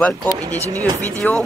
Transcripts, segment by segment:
welkom in deze nieuwe video.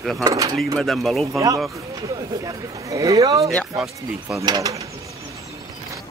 We gaan vliegen met een ballon vandaag. Ja. ja. Vast niet van wel.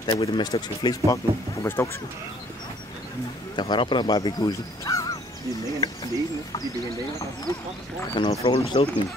Dan moeten we een stukje vlees pakken, of een stokje. Dan gaan we naar bij koezen. Die dingen, die beginnen Ik ga nog vrolijk stoten.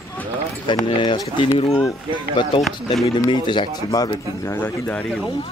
En uh, als je 10 euro betaalt, dan moet je de meter zegt, barbecue. Dan ga je daar regelen.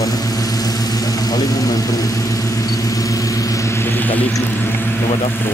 woon paling momentum. Mel kali ini coba dafa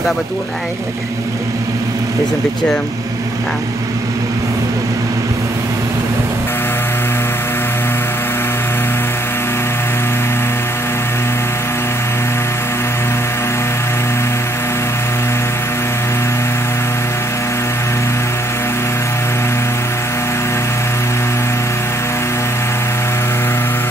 Het is voor hem dat we doen eigenlijk. Het is een beetje, ja,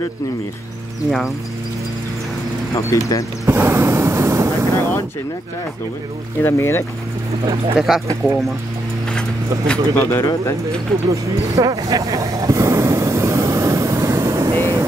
minuten niet meer. Ja. Oké, dan. Ik krijg aanzien, hè? Ik zei het hè? ja, dat meen ik. Dat gaat goed komen. Dat komt toch wel eruit, hè? Nee.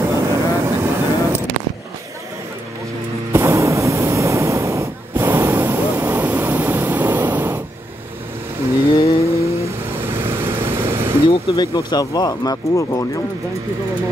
Die hoeft de week nog zelf wat, maar ik hoor gewoon, jong.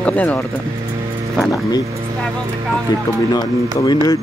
Komt in orde. Mee. Oké, kom je naar, kom je naar.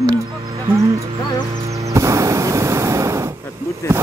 Het moet in. We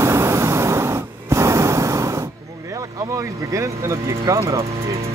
mogen eigenlijk allemaal eens beginnen en op je camera kijken.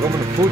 We gaan een foto.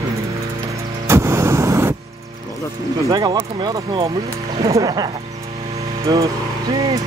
Dat Ik zou zeggen lachen, maar ja, dat is nog wel moeilijk. dus, cheese!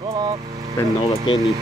Voilà. ben nou dat ken niet.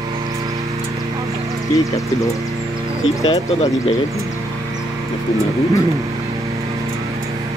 Kijk, heb je tijd dat hij begint? Dat komt maar goed.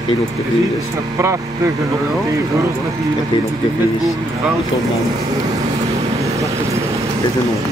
Geen op de het is een prachtige vogels met die, met die, op die de dan. Het is in orde.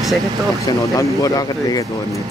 Ik zeg het toch. Ik ben al dankbaar dat ik het tegen door niet.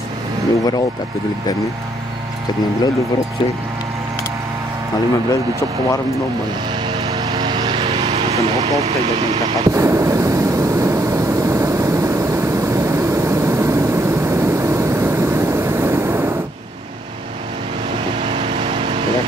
Overal heb bedoel ik dat niet. Ik zet mijn bril ervoor op zeg. Alleen mijn bril is een opgewarmd nog, maar ik ben ook altijd dat ik dat. Ik mot. Ik wil zeggen dat ik tegen mijn alleen op de schoen doe. Dingen dat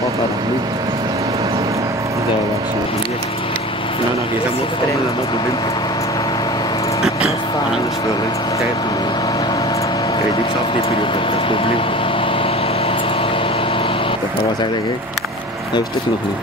gaat daar nog niet. Dat was niet. Ja, dan geef hem op en dan op de winkel. Anders veel, hè. Tijd om. Ik krijg niks af die periode, dat is het probleem. Dat was eigenlijk, hè. Dat wist ik nog niet.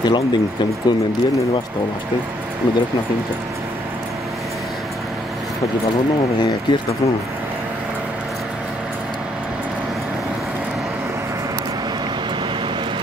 Die landing, dan moet ik mijn benen in de wastal lasten. Met druk naar vinken. Had je dan ook nog een keer daarvoor?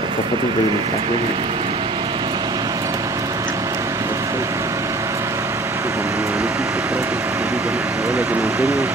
Ik heb het ook niet graag willen. Ik kan me niet goed vertrekken. Ik doe dat niet. Wel lekker mijn dingen.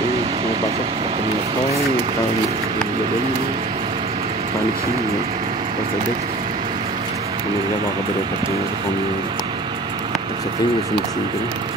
Ik ga pas op. Ik kan niet staan. Ik kan niet in de dingen. Ik kan niet zien. hè. Dat is dit. En ik heb al gebruikt dat ik van ik zat in dus niet zien. hè.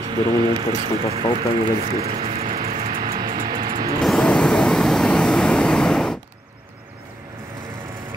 Van asfalt en weer eens niet.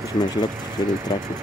Dus mijn in trekken.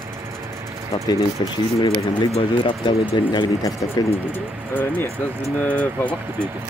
Ik had één in het verschieten, maar we zijn blijkbaar zo rap dat we dat we niet heftig kunnen doen. Eh, nee, dat is een uh, van Wachtenbeker.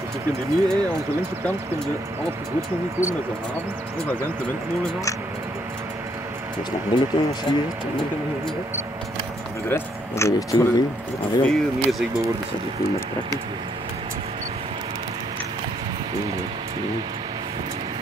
Dus we kunnen nu, eh, aan onze linkerkant, kunnen we alles goed nog niet komen, dat is de haven. Of daar zijn de windmolen aan. Dat is nog moeilijk als je hier Voor de rest, Dat is echt heel veel. Ah, ja. veel meer zichtbaar worden. Dat is veel meer trekken. Zo, ja.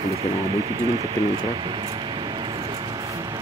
En ik kan al moeite doen om te kunnen trekken.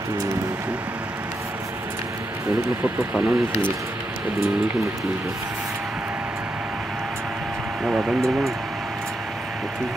Zo. Ook nog wat op gaan anders doen. Ik heb een liggen met me. Ja, wat ben je ervan? Wat doe je?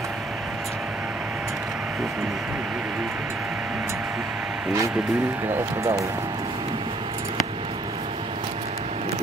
Wat we doen? Bedienen. Ja, opgedouwen. Een beetje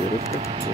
rustig. Zo.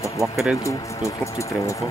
Toch wakker en toe? Toen slopt hij op.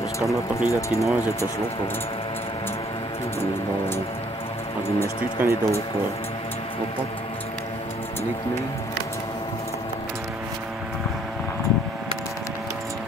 Dus kan dat toch niet dat hij nou zit te sloppen? Als hij mij stuurt, kan hij dat ook uh, oppakken. Niet mee.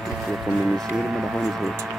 Ik wil communiceren, maar dat gaat niet goed.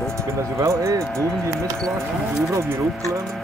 klopt. Je kunt boven die ziet overal die rookpluimen.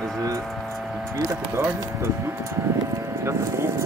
Dus eh, de twee dat je daar ziet, dat is goed. Dat is.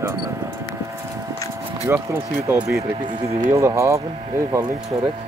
Ja, ja, ja. Nu achter ons zien we het al beter. Kijk, nu zie je de hele haven, van links naar rechts.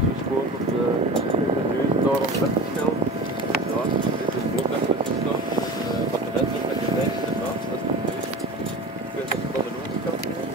Dus gewoon op de, de neuzen daar op de westschel. Daar, dit is het blok dat er staat. Eh, Wat de rest is met je lijst ernaast, dat is de neus. Ik weet dat je van de overkant komt.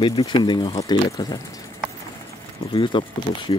Ik had bij zo'n dingen gehad, eerlijk gezegd. Of je het op het of je.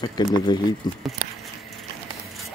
Ik heb het vergeten. Ik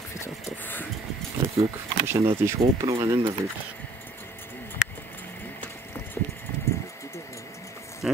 vind het wel tof. Kijk ook, als je net die schopen nog in de vuur. Hé?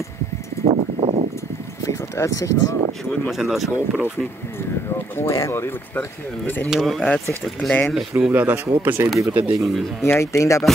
Vind je wat uitzicht? Schoon, maar zijn dat schopen of niet? Ja, maar Mooi, het hè? zal wel redelijk sterk zijn. Er heel veel uitzichten, klein. Ik geloof dat dat schopen zijn die met de dingen. Ja, ik denk dat wel.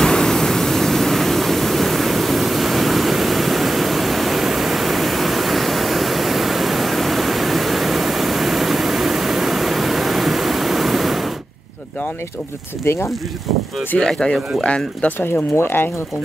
Op het dingen. Het eh, Zie je echt heel goed. En dat is wel heel mooi eigenlijk om,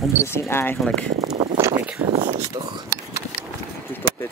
om te zien eigenlijk. Kijk, dat is toch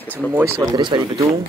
het mooiste wat er is wat ik bedoel.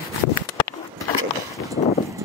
Kijk,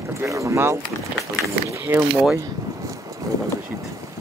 dat weer allemaal. Heel mooi. Oh,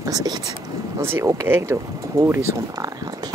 dat is echt, dan zie je ook echt de horizon eigenlijk.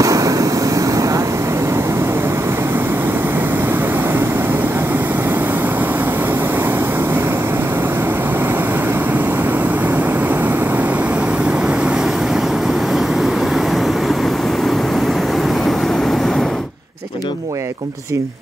Het is echt wel heel mooi eigenlijk om te zien.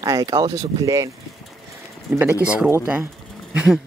Eigenlijk, alles is zo klein. Nu ben ik eens groot hè.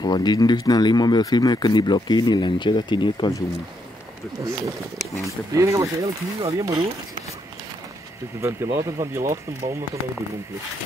Want die doet alleen maar meer filmen, je kunt die blokkeren die lensje, dat hij niet kan zoomen. Want Het enige wat je eigenlijk nu alleen maar hoort, is de ventilator van die laatste bal dat er nog op de grond ligt.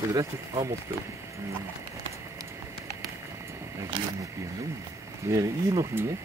De rest is allemaal stil. En hier moet je doen. Nee, nee, hier nog niet. Hè.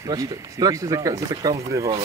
Straks, Hier- straks is de, de kans er even aan.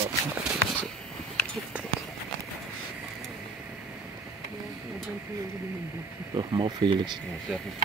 toch maar Felix. Ja, zeg eens.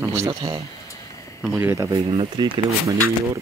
En is dat hij. Dan moet je dat bij een drie keer op mijn nieuwjaar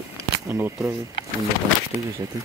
en dan terug en dan gaan we stukken zetten.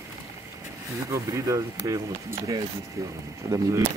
Je ziet wel 3500. Bedrijf is stil. Dat moet je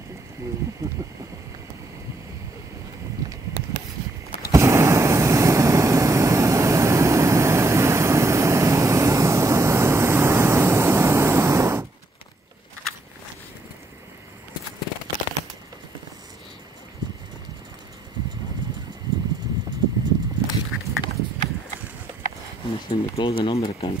En dan zijn de kloos aan de andere kant.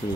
Zo.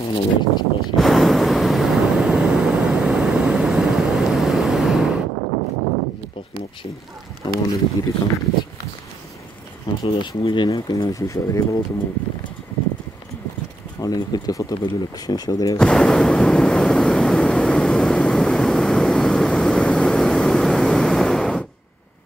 Oh, nou weet ik wat pas. Dat pas geen optie. Gewoon de kant op. Als we dat zijn, kunnen we zo heel grote mooi. Alleen nog niet de foto bedoel ik, zo zo.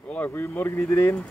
Voilà, goedemorgen iedereen.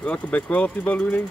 Welkom bij Quality Ballooning.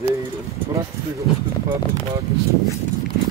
We zijn hier een prachtige ochtendvaart aan maken.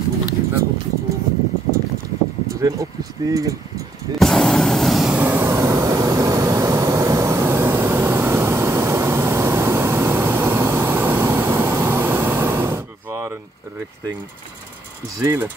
We net. We zijn opgestegen. Varen richting Zelen.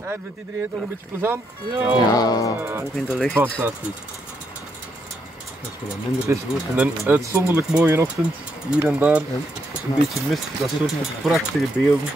Ja, vindt iedereen het nog een beetje plezant? Ja. Hoog in de lucht. Fantastisch. Het is een uitzonderlijk mooie ochtend, hier en daar. Een beetje mist, dat soort prachtige beelden.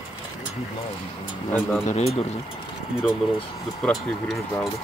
En dan de reders. hier onder ons de prachtige groene velden.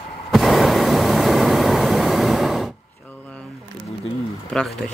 Wel, ehm, De boerderij. prachtig.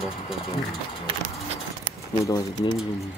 Was het niet doen.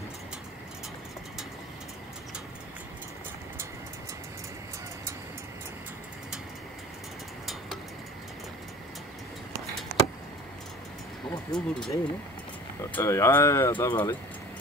Heel veel zee, hè? Eh, ja, ja, ja, dat wel. Hè.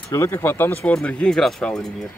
Gelukkig, want anders worden er geen grasvelden meer.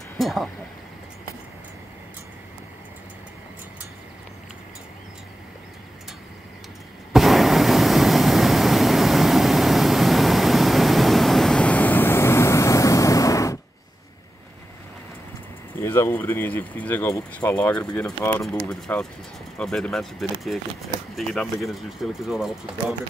Eens dat we over de 917 zijn, gaan we ook eens wat lager beginnen varen boven de veldjes. Waarbij de mensen binnenkijken. En tegen dan beginnen ze dus al wel op te.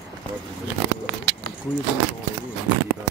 Koeien zijn al die daar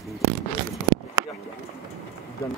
doen.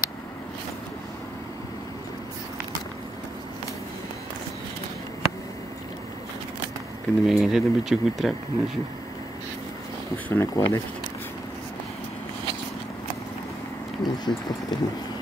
Kunnen zit een beetje goed trekken. Dus hoeft zo'n ik wel dicht. Dat is prachtig.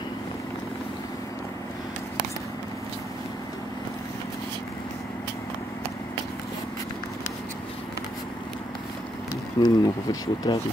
Nu nog een verschil trekken.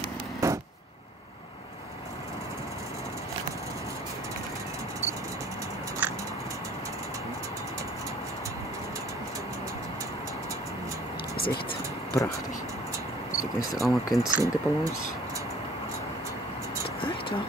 Het is echt prachtig. Kijk eens, je allemaal kunt zien, de ballons. Echt wel.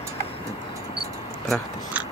Prachtig.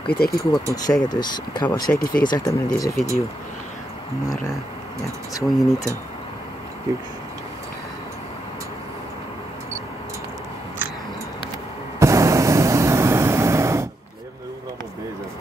Ik weet eigenlijk niet hoe wat ik moet zeggen, dus ik ga waarschijnlijk niet veel gezegd hebben in deze video. Maar eh, ja, het is gewoon genieten. Kijk. Blijven er overal nog bezig.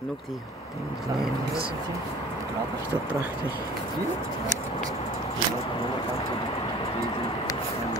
En ook die dingen van Nederlands. Echt wel prachtig.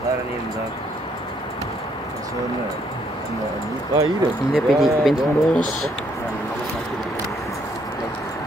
Daar en één daar. Dat is een, een, Ah, hier. Hier heb je die windmolens.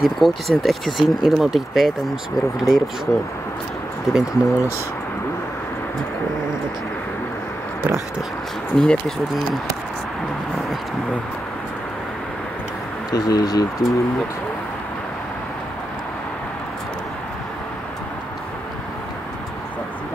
Die heb ik ooit eens in het echt gezien, helemaal dichtbij. Dan moesten we weer over leren op school. De windmolens. Prachtig. En hier heb je zo die... Ja, echt mooi. Het is een 17 minuten.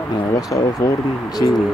Nou, was dat al voor zien? nee,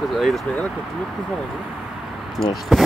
dat is, eigenlijk natuurlijk opgevallen. Hè. Was het?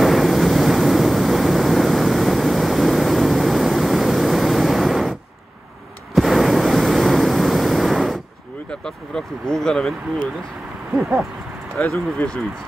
Als je ooit hebt afgevraagd hoe hoog dat een windmolen is, dat is ongeveer zoiets.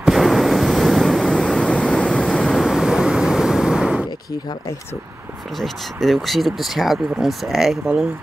Kijk, hier gaan we echt zo. Dat is echt, je ook ziet ook de schaduw van onze eigen ballon.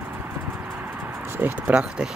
Dat is echt prachtig.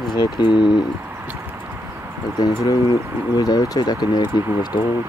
Dus ik. Ik denk vroeger hoe het uitziet, dat ik het eigenlijk niet goed verstoren.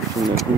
Ik vind dat goed.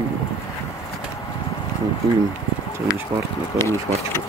Zo'n koeien. Zo'n die zwart, dat kan niet zwart goed.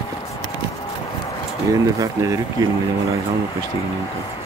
Hier in de verte is er ook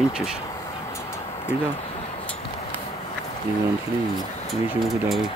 Pinchos. Cuidado. Desamplio. Aí deixa eu cuidar, velho.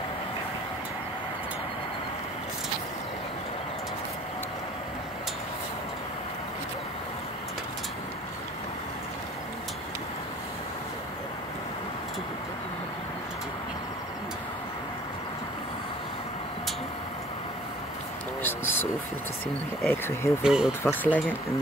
is zoveel te zien eigenlijk zo heel veel wilt vastleggen en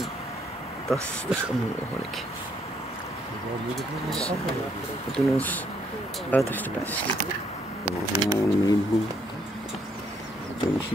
dat is onmogelijk. Dus, we doen ons uiterste best. Dat is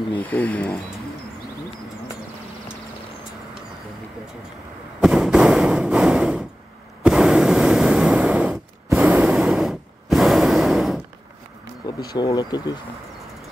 is zo lekker dus.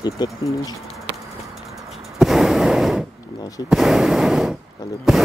Die pitten dus. Dat. Dat lukt, dat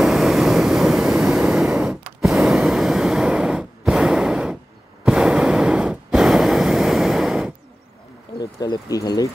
niet gelijk.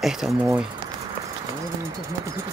Echt wel mooi.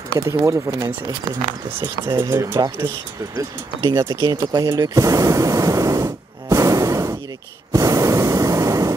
Ik heb de woorden voor mensen. Echt, het is- echt eh, heel prachtig. Ik denk dat de kinderen het ook wel heel leuk vinden. Dirk.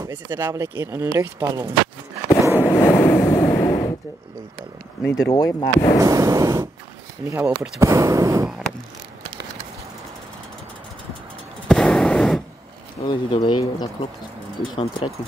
Wij zitten namelijk in een luchtballon. Een grote luchtballon. Niet de rode, maar. En nu gaan we over het water varen. Oh, dat erbij, dat klopt. Dus van trekken.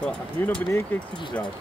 Ja, als je nu naar beneden kijkt, zie je zaak.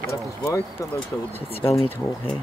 En als het zwaait, kan dat ook zo op de Het is wel niet hoog, hè?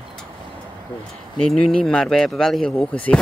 Nee, nu niet, maar wij hebben wel heel hoge zee.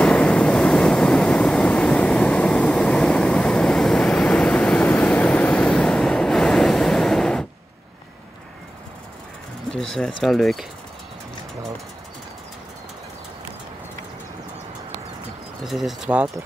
Dus eh, het is wel leuk. Dus dit is het water.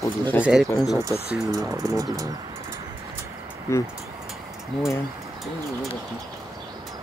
Oh, Dat is eigenlijk onze- zien, ik. Hm. Mooi hè?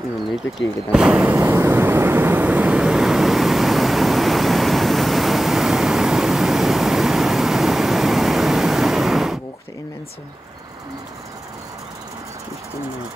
Ja, niet te kijken dan. Hoogte in mensen. Dus kom maar.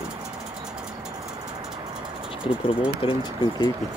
Als je er gewoon erin te kunnen kijken.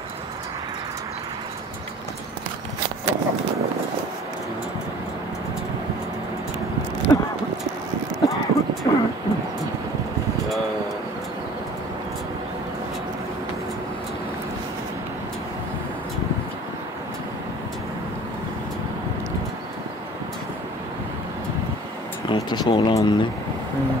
Het is zo lang, hè. Mm.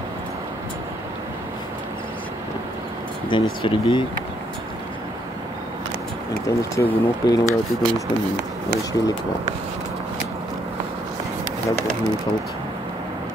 Het. En het terug een op een of dat is dan niet. Dat is heel wel. Dat is echt niet fout.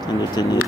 En dit is niet.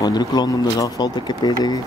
Maar druk landen, dus afvalt ik heb tegen.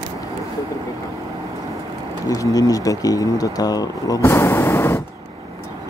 Dus nu is kijken hoe dat daar.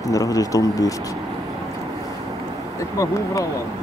En daarachter is ombeurt. Ik mag overal landen.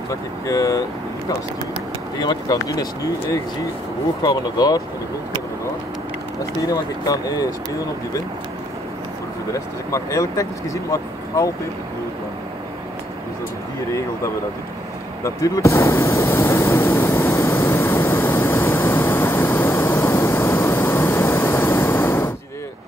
Omdat ik eh, niet kan sturen. Het enige wat ik kan doen is nu, eh, je ziet, hoog gaan we naar daar, voor de grond gaan we naar daar. Dat is het enige wat ik kan, eh, spelen op die wind. Voor, de rest, dus ik mag eigenlijk technisch gezien mag altijd landen. Dus dat is die regel dat we dat doen. Natuurlijk.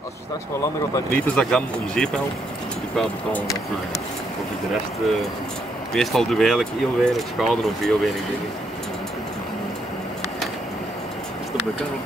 Als we straks gaan landen, gaat dat niet is dat dan om zeep help. Ik wel betalen natuurlijk. Maar voor de rest, eh, meestal doen we eigenlijk heel weinig schade of heel weinig dingen. Is dat bekend of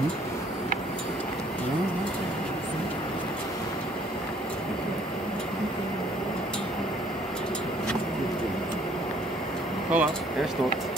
niet? Voilà, hij stort.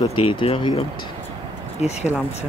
De teten, ja, hier. Die is geland.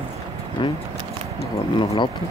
Hè? Nog, nog lappen.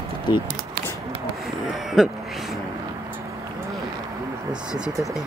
Dus je ziet het echt.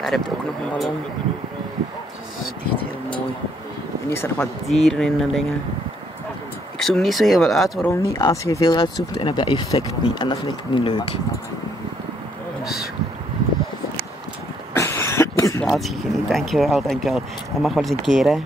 Daar heb je ook nog een ballon. Dat is echt heel mooi. En hier staan nog wat dieren in en dingen. Ik zoom niet zo heel veel uit, waarom niet? Als je veel uitzoekt en heb je dat effect niet. En dat vind ik niet leuk. Dus. Je geniet, dankjewel, dankjewel. Dat mag wel eens een keer, hè.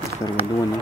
Dat gaan we doen.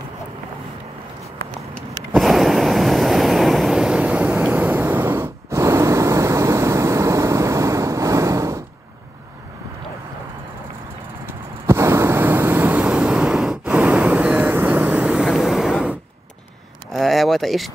hij wordt dat eerst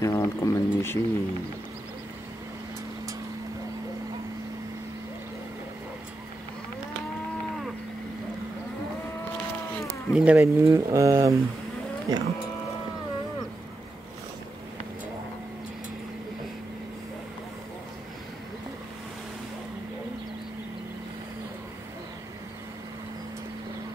Ja, dan komt een machine. Ik denk dat wij nu, ehm ja.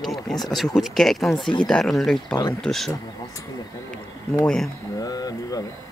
Kijk mensen, als je goed kijkt dan zie je daar een luchtbal intussen. Mooi hè. Ja, nu wel hè.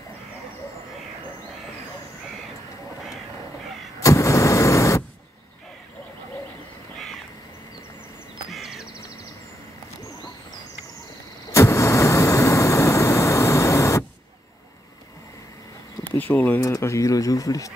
Is wel hè, als je hier zo vliegt.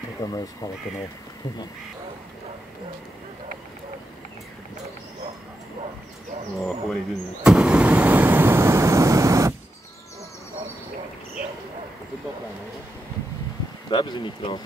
Ik kan mijn schalken op. Oh, gewoon niet doen. hè. Dat hebben ze niet graag.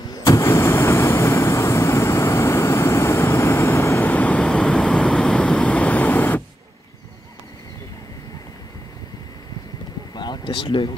Dat is leuk.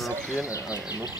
Er nog geen, ah, nog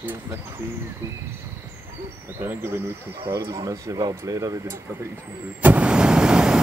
geen slecht tegen. Uiteindelijk doen we nooit geen schade, dus de mensen zijn wel blij dat, we er, dat er iets gebeurt.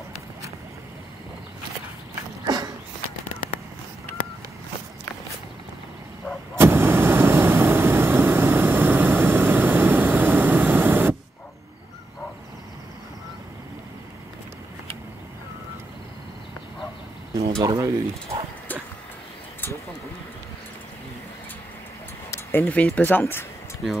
En vind je het plezant? Ja.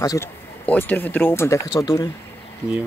Als je het ooit durven dromen dat je het zou doen, Ja.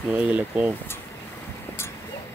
Ja, eigenlijk wel.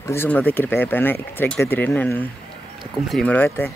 dat is omdat ik erbij ben. Hè. Ik trek dit erin en dat komt er niet meer uit. Hè.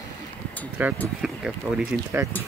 Trekken. Ik heb toch niet zien trekken.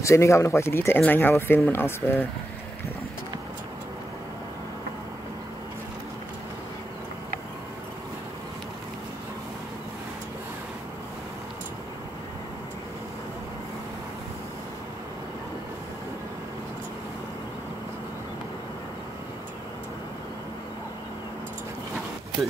Dus nu gaan we nog wat genieten en dan gaan we filmen als we...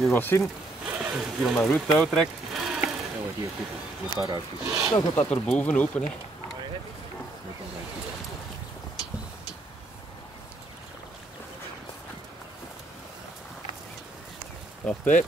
je gaat zien, als ik hier naar rood touw trek, dan wordt hier goed, dit daar uit. Dan gaat dat er boven open. Hè. Wacht hè.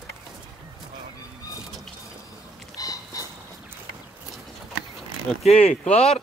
Oké, klaar?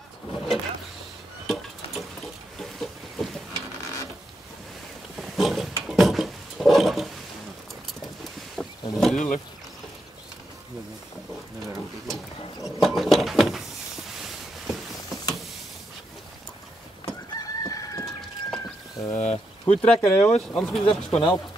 Natuurlijk. Eh, goed trekken hè, jongens, anders moet je even gewoon helpen.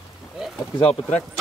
Even helpen trekken.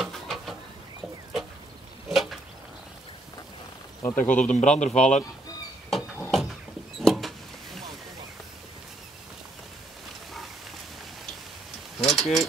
Want hij gaat op de brander vallen. Oké.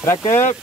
Trekken.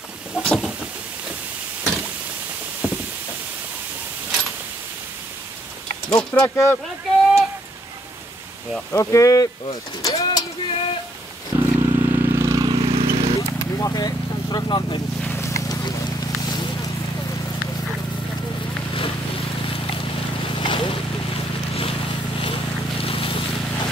Nog trekken. Trekken. Ja. Oké. Nu mag je terug naar het midden.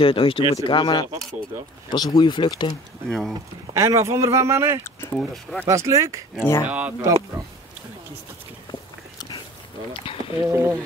Zou het nog eens doen met de camera. Het was een goede vlucht, hè. Ja. En wat vonden ervan, mannen? Goed. Was het leuk? Ja. Ja, Top.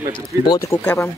met de tweede. Boterkoek hebben.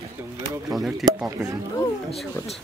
Dan heeft die pakken zien. Dat is goed.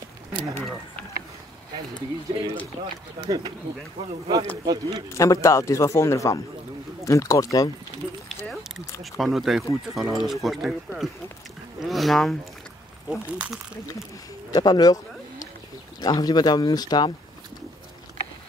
Wat doe ik? En betaald is, wat vond je ervan? In het kort, hè. Spannend en goed, van alles kort. hè. Nou. Dat is wel leuk. Ja, heeft iemand daar moest staan.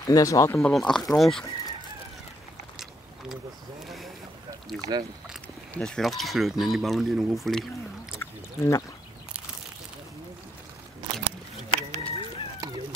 En er is altijd een ballon achter ons. Dat is weer afgesloten, en die ballon die nog over ligt. Ja.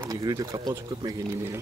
Die grote kapot, ik me geen niet meer. hè.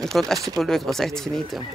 Ik vond het echt super leuk, het was echt genieten.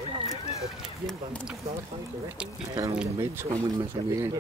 Ik ga nog een beetje, moet met z'n weer.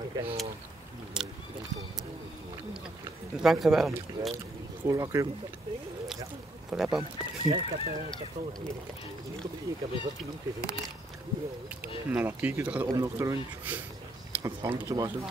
Dankjewel. Goed lekker. Voor hebben. Nou, dan kijk je, dat gaat op nog rond. En Was het.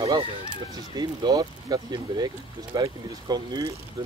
Ah, wel, het systeem daar gaat geen bereik. Dus het werkt niet. Dus ik kan nu de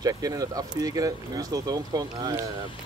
check-in en het aftekenen. Nu is het rond gewoon. Nu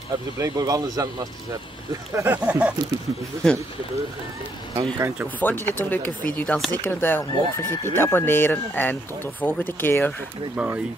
hebben ze blijkbaar wel een zendmast gezet. Vond je dit een leuke video? Dan zeker een duim omhoog. Vergeet niet te abonneren. En tot de volgende keer. Bye.